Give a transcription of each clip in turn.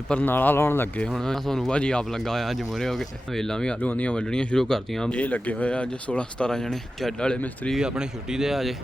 ਅੱਜ ਪਰਨਾਲਾ ਲਾਉਣ ਲੱਗੇ ਹੁਣ। ਸੋਨੂੰ ਭਾਜੀ ਆਪ ਲੱਗਾ ਹੋਇਆ ਅੱਜ ਮੋਰੇ ਹੋ ਕੇ। ਵੇਲਾਂ ਵੀ ਆਲੂਆਂ ਦੀਆਂ ਵੱਢਣੀਆਂ ਸ਼ੁਰੂ ਕਰਤੀਆਂ। ਇਹ ਲੱਗੇ ਹੋਏ ਆ ਅੱਜ 16 17 ਜਣੇ। ਸ਼ੈੱਡ ਵਾਲੇ ਮਿਸਤਰੀ ਵੀ ਆਪਣੇ ਛੁੱਟੀ ਤੇ ਆ ਜੇ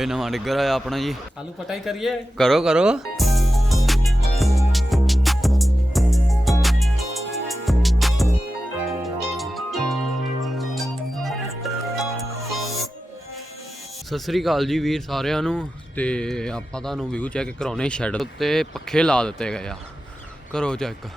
ਇਹ ਨਵਾਂ ਡਿੱਗਰ ਆਇਆ ਆਪਣਾ ਜੀ। ਆਲੂ ਪਟਾਈ ਕਰੀਏ? ਕਰੋ ਕਰੋ। ਸਤਿ ਸ੍ਰੀ ਅਕਾਲ ਜੀ ਵੀਰ ਸਾਰਿਆਂ ਨੂੰ। ਤੇ ਆਪਾਂ ਤੁਹਾਨੂੰ ਵਿਊ ਚੈੱਕ ਕਰਾਉਣੇ ਸ਼ੈੱਡ ਉੱਤੇ ਪੱਖੇ ਲਾ ਦਿੱਤੇ ਗਏ ਆ। ਕਰੋ ਚੈੱਕ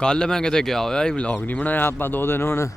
ਕੱਲ ਮੈਂ ਕਿਤੇ ਗਿਆ ਹੋਇਆ ਇਹ ਵਲੌਗ ਨਹੀਂ ਬਣਾਇਆ ਆਪਾਂ ਦੋ ਦਿਨ ਹੁਣ।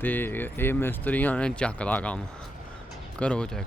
ਤੇ ਇਹ ਮਿਸਤਰੀਆਂ ਨੇ ਚੱਕਦਾ ਕੰਮ। ਕਰੋ ਚੈੱਕ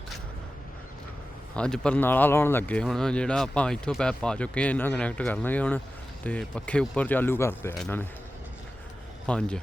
ਅੱਜ ਪਰਨਾਲਾ ਲਾਉਣ ਲੱਗੇ ਹੁਣ, ਜਿਹੜਾ ਆਪਾਂ ਇੱਥੋਂ ਪੈਪ ਪਾ ਚੁੱਕੇ ਇਹਨਾਂ ਕਨੈਕਟ ਕਰਨਗੇ ਹੁਣ। ਤੇ ਪੱਖੇ ਉੱਪਰ ਚਾਲੂ ਕਰਤੇ ਆ ਇਹਨਾਂ ਨੇ। ਪੰਜ।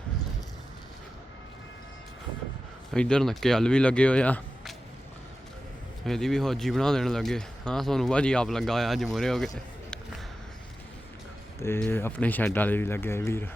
ਇੱਧਰ ਨੱਕੇ ਹਲ ਵੀ ਲੱਗੇ ਹੋਏ ਆ। ਇਹਦੀ ਵੀ ਹੌਜੀ ਬਣਾ ਦੇਣ ਲੱਗੇ। ਹਾਂ, ਸੋਨੂੰ ਭਾਜੀ ਆਪ ਲੱਗਾ ਹੋਇਆ ਅੱਜ ਮੋਰੇ ਹੋ ਗਏ ਤੇ ਆਪਣੇ ਸ਼ੈੱਡ ਵਾਲੇ ਵੀ ਲੱਗੇ ਹੋਏ ਵੀਰ।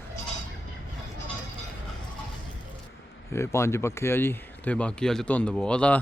ਇਹ ਪੰਜ ਪੱਖੇ ਆ ਜੀ ਤੇ ਬਾਕੀ ਅੱਜ ਧੁੰਦ ਬਹੁਤ ਆ।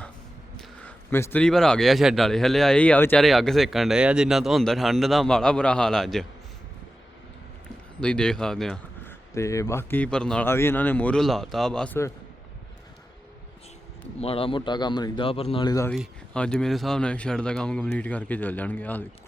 ਮਿਸਤਰੀ ਪਰ ਆ ਗਏ ਆ ਸ਼ੈੱਡ ਵਾਲੇ, ਹਲੇ ਆਏ ਹੀ ਆ ਵਿਚਾਰੇ ਅੱਗ ਸੇਕਣ ਡਏ ਆ, ਜਿੰਨਾ ਧੁੰਦ ਠੰਡ ਦਾ ਮਾੜਾ ਬੁਰਾ ਹਾਲ ਆ ਅੱਜ। ਤੁਸੀਂ ਦੇਖ ਸਕਦੇ ਆ। ਤੇ ਬਾਕੀ ਪਰਨਾਲਾ ਵੀ ਇਹਨਾਂ ਨੇ ਮੋਹਰੋਂ ਲਾਤਾ, ਬਸ ਮਾੜਾ ਮੋਟਾ ਕੰਮ ਰਹਿੰਦਾ ਪਰਨਾਲੇ ਦਾ ਵੀ। ਅੱਜ ਮੇਰੇ ਹਿਸਾਬ ਨਾਲ ਸ਼ੈੱਡ ਦਾ ਕੰਮ ਕੰਪਲੀਟ ਕਰਕੇ ਚੱਲ ਜਾਣਗੇ ਆ ਦੇਖੋ।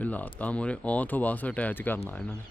ਇਹ ਲਾਤਾ ਮੋਰੇ ਤੋਂ ਬਸ ਅਟੈਚ ਕਰਨਾ ਇਹਨਾਂ ਨੇ।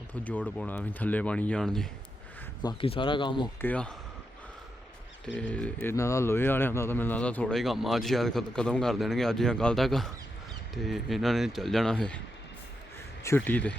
ਉਥੋਂ ਜੋੜ ਪਾਉਣਾ ਵੀ ਥੱਲੇ ਪਾਣੀ ਜਾਣ ਦੀ। ਬਾਕੀ ਸਾਰਾ ਕੰਮ ਓਕੇ ਆ। ਤੇ ਇਹਨਾਂ ਦਾ ਲੋਹੇ ਵਾਲਿਆਂ ਦਾ ਤਾਂ ਮੈਨੂੰ ਲੱਗਦਾ ਥੋੜਾ ਹੀ ਕੰਮ ਅੱਜ ਸ਼ਾਇਦ ਖਤਮ ਕਰ ਦੇਣਗੇ ਅੱਜ ਜਾਂ ਕੱਲ ਤੱਕ। ਤੇ ਇਹਨਾਂ ਨੇ ਚੱਲ ਜਾਣਾ ਫਿਰ, ਛੁੱਟੀ ਤੇ।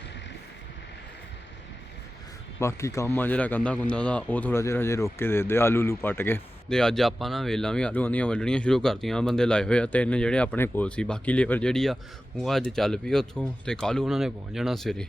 ਬਾਕੀ ਕੰਮ ਆ ਜਿਹੜਾ ਕੰਦਾ ਕੁੰਦਾ ਦਾ, ਉਹ ਥੋੜਾ ਜਿਹਾ ਹਜੇ ਰੋਕ ਕੇ ਦੇ ਦੇ ਆਲੂ ਲੂ ਪੱਟ ਕੇ। ਤੇ ਅੱਜ ਆਪਾਂ ਨਾ ਵੇਲਾਂ ਵੀ ਆਲੂਆਂ ਦੀਆਂ ਵੱਢਣੀਆਂ ਸ਼ੁਰੂ ਕਰਤੀਆਂ ਬੰਦੇ ਲਾਏ ਹੋਏ ਆ ਤਿੰਨ ਜਿਹੜੇ ਆਪਣੇ ਕੋਲ ਸੀ ਬਾਕੀ ਲੇਬਰ ਜਿਹੜੀ ਆ ਉਹ ਅੱਜ ਚੱਲ ਪਈ ਉੱਥੋਂ ਤੇ ਕੱਲ ਉਹਨਾਂ ਨੇ ਪਹੁੰਚ ਜਾਣਾ ਸਵੇਰੇ।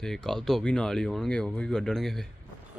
ਤੇ ਕੱਲ ਤੋਂ ਵੀ ਨਾਲ ਹੀ ਆਉਣਗੇ ਉਹ ਵੀ ਵੱਢਣਗੇ ਫਿਰ।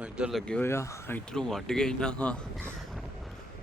ਇੱਧਰ ਲੱਗੇ ਹੋਏ ਆ ਇੱਧਰੋਂ ਵੱਢ ਗਏ ਇਹਨਾਂ ਹਾਂ।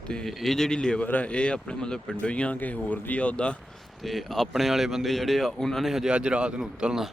ਤੇ ਇਹ ਜਿਹੜੀ ਲੇਬਰ ਆ ਇਹ ਆਪਣੇ ਮਤਲਬ ਪਿੰਡੋਂ ਹੀ ਆ ਕਿ ਹੋਰ ਦੀ ਆ ਉਹਦਾ ਤੇ ਆਪਣੇ ਵਾਲੇ ਬੰਦੇ ਜਿਹੜੇ ਆ ਉਹਨਾਂ ਨੇ ਹਜੇ ਅੱਜ ਰਾਤ ਨੂੰ ਉਤਰਨਾ।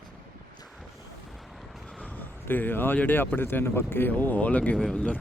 ਤੇ ਆ ਜਿਹੜੇ ਆਪਣੇ ਤਿੰਨ ਪੱਕੇ ਆ, ਉਹ ਉਹ ਲੱਗੇ ਹੋਏ ਉਧਰ।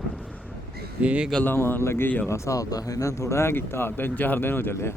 ਇਹ ਗੱਲਾਂ ਮਾਰਨ ਲੱਗੇ ਹੀ ਵਾ ਹਿਸਾਬ ਦਾ ਇਹਨਾਂ ਥੋੜਾ ਜਿਹਾ ਕੀਤਾ ਤਿੰਨ ਚਾਰ ਦਿਨ ਹੋ ਚੱਲੇ ਆ।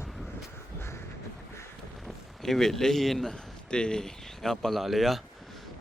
ਇਹ ਵੇਲੇ ਹੀ ਇਹਨਾਂ ਤੇ ਆਪਾਂ ਲਾ ਲਿਆ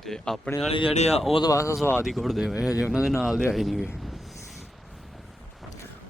ਤੇ ਆਪਣੇ ਵਾਲੇ ਜਿਹੜੇ ਆ ਉਹ ਤਾਂ ਬਸ ਸਵਾਦ ਹੀ ਘੁੱਟਦੇ ਹੋਏ ਹਜੇ ਉਹਨਾਂ ਦੇ ਨਾਲ ਦੇ ਆਏ ਨਹੀਂਗੇ।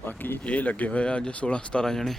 ਬਾਕੀ ਇਹ ਲੱਗੇ ਹੋਏ ਆ ਅੱਜ 16 17 ਜਣੇ।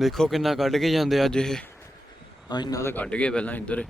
ਦੇਖੋ ਕਿੰਨਾ ਕੱਢ ਕੇ ਜਾਂਦੇ ਅੱਜ ਇਹ। ਆ ਇਹਨਾਂ ਤਾਂ ਕੱਢ ਗਏ ਪਹਿਲਾਂ ਇੱਧਰ।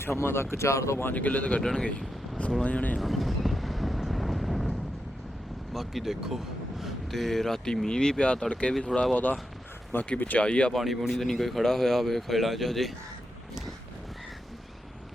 ਸ਼ਾਮਾਂ ਤੱਕ 4 ਤੋਂ 5 ਕਿੱਲੇ ਤੇ ਕੱਢਣਗੇ। 16 ਜਣੇ ਆ। ਬਾਕੀ ਦੇਖੋ, ਤੇ ਰਾਤੀ ਮੀਂਹ ਵੀ ਪਿਆ, ਤੜਕੇ ਵੀ ਥੋੜਾ ਬਹੁਤਾ। ਬਾਕੀ ਬਚਾਈ ਆ ਪਾਣੀ ਪੂਣੀ ਤਾਂ ਨਹੀਂ ਕੋਈ ਖੜਾ ਹੋਇਆ ਹੋਵੇ ਖੇਲਾਂ 'ਚ ਹਜੇ।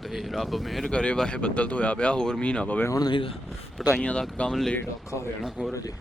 ਤੇ ਰੱਬ ਮਿਹਰ ਕਰੇ, ਵਾਹੇ ਬੱਦਲ ਧੋਇਆ ਪਿਆ, ਹੋਰ ਮੀਂਹ ਨਾ ਪਵੇ ਹੁਣ ਨਹੀਂ ਤਾਂ। ਪਟਾਈਆਂ ਦਾ ਕੰਮ ਲੇਟ ਔਖਾ ਹੋ ਜਾਣਾ ਹੋਰ ਹਜੇ।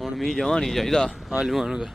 ਹੁਣ ਮੀਂਹ ਜਮਾ ਨਹੀਂ ਚਾਹੀਦਾ, ਆਲੂਆਂ ਨੂੰ ਤਾਂ।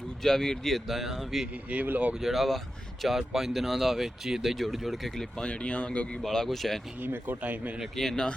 ਦੂਜਾ ਵੀਰ ਜੀ ਇਦਾਂ ਆ ਵੀ ਇਹ ਵਲੌਗ ਜਿਹੜਾ ਵਾ 4-5 ਦਿਨਾਂ ਦਾ ਵਿੱਚ ਹੀ ਇਦਾਂ ਹੀ ਜੁੜ ਜੋੜ ਕੇ ਕਲਿੱਪਾਂ ਜਿਹੜੀਆਂ ਵਾ, ਕਿਉਂਕਿ ਬਾਲਾ ਕੁਛ ਹੈ ਨਹੀਂ, ਮੇਰੇ ਕੋਲ ਟਾਈਮ ਨਹੀਂ ਕਿ ਇੰਨਾ।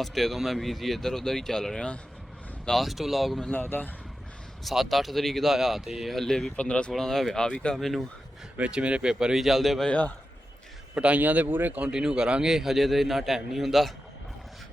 ਹਫ਼ਤੇ ਤੋਂ ਮੈਂ ਬੀਜ਼ੀ ਇੱਧਰ ਉੱਧਰ ਹੀ ਚੱਲ ਰਿਹਾ। ਲਾਸਟ ਵਲੌਗ ਮੈਨੂੰ ਲੱਗਦਾ 7-8 ਤਰੀਕ ਦਾ ਆਇਆ ਤੇ ਹੱਲੇ ਵੀ 15-16 ਦਾ ਵਿਆਹ ਵੀ ਕਾ ਮੈਨੂੰ ਵਿੱਚ ਮੇਰੇ ਪੇਪਰ ਵੀ ਚੱਲਦੇ ਪਏ ਆ। ਪਟਾਈਆਂ ਦੇ ਪੂਰੇ ਕੰਟੀਨਿਊ ਕਰਾਂਗੇ, ਹਜੇ ਤੇ ਇੰਨਾ ਟਾਈਮ ਨਹੀਂ ਹੁੰਦਾ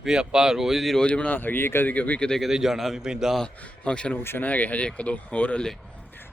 ਵੀ ਆਪਾਂ ਰੋਜ਼ ਦੀ ਰੋਜ਼ ਬਣਾ ਸਕੀਏ ਕਦੇ ਕਿਉਂਕਿ ਕਿਤੇ ਕਿਤੇ ਜਾਣਾ ਵੀ ਪੈਂਦਾ। ਫੰਕਸ਼ਨ ਫੰਕਸ਼ਨ ਹੈਗੇ ਹਜੇ ਇੱਕ ਦੋ ਹੋਰ ਹੱਲੇ।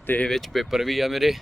ਤੇ ਵਿੱਚ ਪੇਪਰ ਵੀ ਆ ਮੇਰੇ,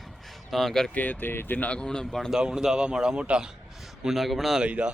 ਤਾਂ ਕਰਕੇ ਤੇ ਜਿੰਨਾ ਕੁ ਹੁਣ ਬਣਦਾ ਬਣਦਾ ਵਾ ਮਾੜਾ ਮੋਟਾ, ਉਨਾ ਕੁ ਬਣਾ ਲਈਦਾ।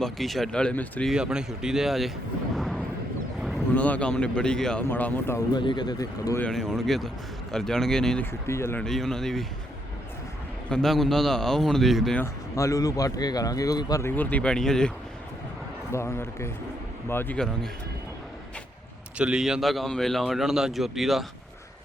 ਬਾਕੀ ਸ਼ੈੱਡ ਵਾਲੇ ਮਿਸਤਰੀ ਵੀ ਆਪਣੇ ਛੁੱਟੀ ਦੇ ਆ ਜੇ। ਉਹਨਾਂ ਦਾ ਕੰਮ ਨਿਬੜ ਹੀ ਗਿਆ, ਮਾੜਾ ਮੋਟਾ ਹੋਊਗਾ ਜੇ ਕਿਤੇ ਤੇ ਕਦੋਂ ਜਾਣੇ ਹੋਣਗੇ ਤਾਂ ਕਰ ਜਾਣਗੇ, ਨਹੀਂ ਤੇ ਛੁੱਟੀ ਚੱਲਣ ਡਈ ਉਹਨਾਂ ਦੀ ਵੀ। ਕੰਦਾ ਗੁੰਦਾ ਦਾ ਆਓ, ਹੁਣ ਦੇਖਦੇ ਆ ਆਲੂ ਲੂ ਪੱਟ ਕੇ ਕਰਾਂਗੇ, ਕਿਉਂਕਿ ਭਰਤੀ ਭਰਤੀ ਪੈਣੀ ਹੈ ਜੇ। ਤਾਂ ਕਰਕੇ ਬਾਅਦ 'ਚ ਹੀ ਕਰਾਂਗੇ। ਚੱਲੀ ਜਾਂਦਾ ਕੰਮ, ਵੇਲਾ ਵੱਢਣ ਦਾ, ਜੋਤੀ ਦਾ।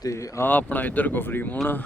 ਤੇ ਆ ਆਪਣਾ ਇੱਧਰ ਗੁਫਰੀ ਮੋਹਣਾ।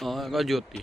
ਆ ਹੈਗਾ ਜੋਤੀ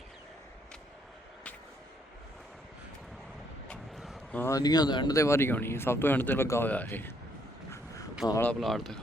ਹਾਂ ਦੀਆਂ ਐਂਡ ਤੇ ਵਾਰੀ ਆਉਣੀ ਹੈ ਸਭ ਤੋਂ ਐਂਡ ਤੇ ਲੱਗਾ ਹੋਇਆ ਇਹ ਆਹ ਵਾਲਾ ਪਲਾਟ ਤੇ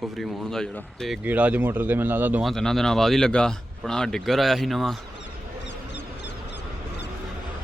ਕੁਫਰੀ ਮੋਹਣ ਦਾ ਜਿਹੜਾ. ਤੇ ਗੇੜਾ ਜ ਮੋਟਰ ਤੇ ਮੈਨੂੰ ਲੱਗਦਾ ਦੋਵਾਂ ਤਿੰਨਾਂ ਦਿਨਾਂ ਬਾਅਦ ਹੀ ਲੱਗਾ। ਆਪਣਾ ਡਿੱਗਰ ਆਇਆ ਸੀ ਨਵਾਂ।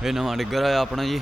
ਇਹ ਨਵਾਂ ਡਿੱਗਰ ਆਇਆ ਆਪਣਾ ਜੀ।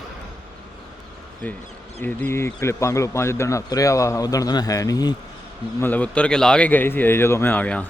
ਤੇ ਇਹਦੀ ਕਲਿੱਪਾਂ ਕਲੁੱਪਾਂ ਜਿੱਦਣ ਉਤਰਿਆ ਵਾ, ਉਦਣ ਤਾਂ ਮੈਂ ਹੈ ਨਹੀਂ ਸੀ। ਮਤਲਬ ਉਤਰ ਕੇ ਲਾ ਕੇ ਗਏ ਸੀ ਇਹ ਜਦੋਂ ਮੈਂ ਆ ਗਿਆ।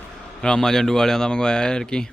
ਰਾਮਾ ਜੰਡੂ ਵਾਲਿਆਂ ਦਾ ਮੰਗਵਾਇਆ ਯਾਰ ਕੀ?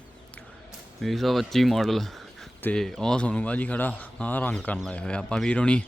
2025 ਮਾਡਲ ਤੇ ਉਹ ਸੋਨੂ ਬਾਜੀ ਖੜਾ, ਆਹ ਰੰਗ ਕਰਨ ਲਾਇਆ ਹੋਇਆ ਆਪਾਂ ਵੀਰ ਹੋਣੀ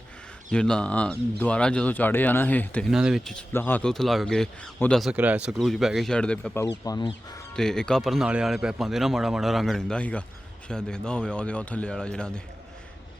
ਜਿੱਦਾਂ ਦੁਆਰਾ ਜਦੋਂ ਚਾੜੇ ਆ ਨਾ ਇਹ, ਤੇ ਇਹਨਾਂ ਦੇ ਵਿੱਚ ਸਿੱਧਾ ਹੱਥ ਉੱਥ ਲੱਗ ਗਏ। ਉਹਦਾ ਸਕਰੈਚ ਸਕਰੂਜ ਪੈ ਗਏ ਸ਼ੈਡ ਦੇ ਪੈਪਾਂ ਪੂਪਾਂ ਨੂੰ। ਤੇ ਇੱਕ ਆ ਪਰਨਾਲੇ ਵਾਲੇ ਪੈਪਾਂ ਦੇ ਨਾ ਮਾੜਾ ਮਾੜਾ ਰੰਗ ਰਹਿੰਦਾ ਸੀਗਾ। ਸ਼ਾਇਦ ਦੇਖਦਾ ਹੋਵੇ ਉਹਦੇ, ਉਹ ਥੱਲੇ ਵਾਲਾ ਜਿਹੜਾ ਦੇ।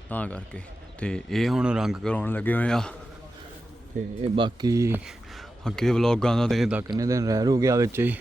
ਤਾਂ ਕਰਕੇ। ਤੇ ਇਹ ਹੁਣ ਰੰਗ ਕਰਾਉਣ ਲੱਗੇ ਹੋਏ ਆ। ਤੇ ਬਾਕੀ ਅੱਗੇ ਵਲੌਗਾਂ ਦਾ ਤੇ ਇਹਦਾ ਕਿੰਨੇ ਦਿਨ ਰਹਿ ਰੂ ਗਿਆ ਵਿੱਚ ਹੀ।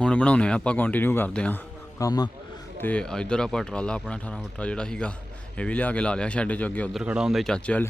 ਹੁਣ ਬਣਾਉਨੇ ਆ, ਆਪਾਂ ਕੰਟੀਨਿਊ ਕਰਦੇ ਆ ਕੰਮ। ਤੇ ਇੱਧਰ ਆਪਾਂ ਟਰਾਲਾ ਆਪਣਾ 18 ਫੁੱਟਾ ਜਿਹੜਾ ਸੀਗਾ, ਇਹ ਵੀ ਲਿਆ ਕੇ ਲਾ ਲਿਆ ਸ਼ੈੱਡ 'ਚ ਅੱਗੇ, ਉਧਰ ਖੜਾ ਹੁੰਦਾ ਚਾਚੇ ਵੱਲ।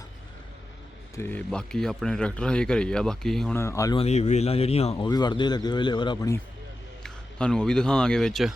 ਤੇ ਬਾਕੀ ਆਪਣੇ ਟਰੈਕਟਰ ਹਜੇ ਘਰੇ ਹੀ ਆ, ਬਾਕੀ ਹੁਣ ਆਲੂਆਂ ਦੀ ਵੇਲਾਂ ਜਿਹੜੀਆਂ, ਉਹ ਵੀ ਵੜਦੇ ਲੱਗੇ ਹੋਏ ਲੇਬਰ ਆਪਣੀ। ਤੁਹਾਨੂੰ ਉਹ ਵੀ ਦਿਖਾਵਾਂਗੇ ਵਿੱਚ।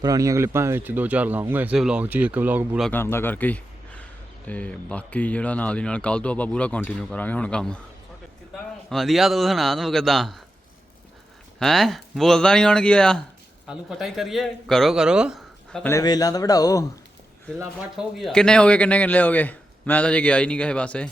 ਪੁਰਾਣੀਆਂ ਕਲਿੱਪਾਂ ਵਿੱਚ ਦੋ ਚਾਰ ਲਾਉਂਗਾ ਇਸੇ ਵਲੌਗ 'ਚ ਹੀ, ਇੱਕ ਵਲੌਗ ਪੂਰਾ ਕਰਨ ਦਾ ਕਰਕੇ ਹੀ। ਤੇ ਬਾਕੀ ਜਿਹੜਾ ਨਾਲ ਦੀ ਨਾਲ ਕੱਲ ਤੋਂ ਆਪਾਂ ਪੂਰਾ ਕੰਟੀਨਿਊ ਕਰਾਂਗੇ ਹੁਣ ਕੰਮ। ਵਧੀਆ, ਤੂੰ ਸੁਣਾ, ਤੂੰ ਕਿਦਾਂ? ਹੈ? ਬੋਲਦਾ ਨਹੀਂ ਹੁਣ ਕੀ ਹੋਇਆ? ਆਲੂ ਪਟਾਈ ਕਰੀਏ। ਕਰੋ ਕਰੋ। ਹਲੇ ਵੇਲਾਂ ਤਾਂ ਵਢਾਓ। ਕਿੱਲਾ ਪੱਟ ਹੋ ਗਿਆ ਕਿੰਨੇ ਹੋ ਗਏ ਕਿੰਨੇ ਕਿੰਨੇ ਹੋ ਗਏ? ਮੈਂ ਤਾਂ ਜੇ ਗਿਆ ਹੀ ਨਹੀਂ ਕਿਸੇ ਪਾਸੇ।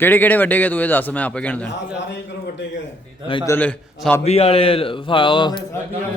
ਕਿਹੜੇ ਕਿਹੜੇ ਵੱਡੇ ਗਏ ਤੂੰ ਇਹ ਦੱਸ ਮੈਂ ਆਪੇ ਗਿਣ ਲੈਣ। ਸਾਰੇ ਇਧਰੋਂ ਵੱਡੇ ਗਏ। ਇਧਰਲੇ ਸਾਬੀ ਵਾਲੇ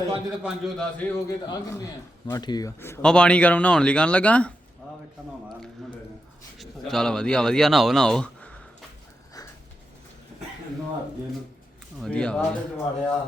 ਪੰਜ ਤੇ ਪੰਜ ਉਹ 10 ਇਹ ਹੋ ਗਏ ਤਾਂ ਆ ਕਿੰਨੇ ਆ? ਮੈਂ ਠੀਕ ਆ। ਉਹ ਪਾਣੀ ਗਰਮ ਨਹਾਉਣ ਲਈ ਕਰਨ ਲੱਗਾ? ਆ ਵੇਖਾ ਨਾ ਮਾਰ ਮੁੰਡੇ ਨੇ। ਚਲ ਵਧੀਆ ਵਧੀਆ ਨਹਾਓ ਨਹਾਓ। ਇਹਨੂੰ ਹੱਥ ਜੇ ਨੂੰ ਵਧੀਆ। ਬਾਅਦ ਵਧੀਆ ਵਿੱਚ ਵਾੜਿਆ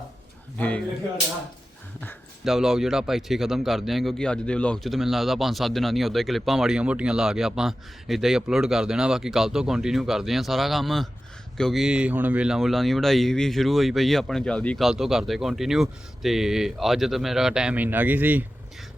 ਠੀਕ। ਦਾ ਵਲੌਗ ਜਿਹੜਾ ਆਪਾਂ ਇੱਥੇ ਹੀ ਖਤਮ ਕਰਦੇ ਹਾਂ ਕਿਉਂਕਿ ਅੱਜ ਦੇ ਵਲੌਗ 'ਚ ਤਾਂ ਮੈਨੂੰ ਲੱਗਦਾ 5-7 ਦਿਨਾਂ ਦੀਆਂ ਉਦਾਂ ਹੀ ਕਲਿੱਪਾਂ ਮਾੜੀਆਂ ਮੋਟੀਆਂ ਲਾ ਕੇ ਆਪਾਂ ਇਦਾਂ ਹੀ ਅਪਲੋਡ ਕਰ ਦੇਣਾ ਬਾਕੀ ਕੱਲ ਤੋਂ ਕੰਟੀਨਿਊ ਕਰਦੇ ਹਾਂ ਸਾਰਾ ਕੰਮ ਕਿਉਂਕਿ ਹੁਣ ਵੇਲਾਂ ਵੁਲਾਂ ਦੀ ਵਢਾਈ ਵੀ ਸ਼ੁਰੂ ਹੋਈ ਪਈ ਹੈ ਆਪਣੇ ਜਲਦੀ ਕੱਲ ਤੋਂ ਕਰਦੇ ਕੰਟੀਨਿਊ ਤੇ ਅੱਜ ਤਾਂ ਮੇਰਾ ਟਾਈਮ ਇੰਨਾ ਕੀ ਸੀ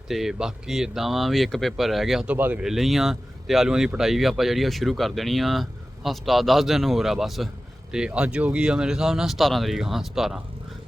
ਤੇ ਬਾਕੀ ਇਦਾਂ ਵਾ ਵੀ ਇੱਕ ਪੇਪਰ ਰਹਿ ਗਿਆ ਉਸ ਤੋਂ ਬਾਅਦ ਵਿਹਲੇ ਹੀ ਆ ਤੇ ਆਲੂਆਂ ਦੀ ਪਟਾਈ ਵੀ ਆਪਾਂ ਜਿਹੜੀ ਆ ਸ਼ੁਰੂ ਕਰ ਦੇਣੀ ਆ ਹਫਤਾ 10 ਦਿਨ ਹੋਰ ਆ ਬਸ। ਤੇ ਅੱਜ ਹੋ ਗਈ ਆ ਮੇਰੇ ਹਿਸਾਬ ਨਾਲ 17 ਤਰੀਕ, ਹਾਂ 17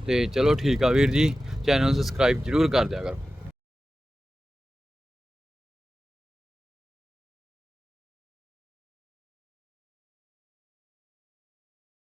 ਤੇ ਚਲੋ ਠੀਕ ਆ ਵੀਰ ਜੀ, ਚੈਨਲ ਸਬਸਕ੍ਰਾਈਬ ਜਰੂਰ ਕਰ ਦਿਆ ਕਰੋ।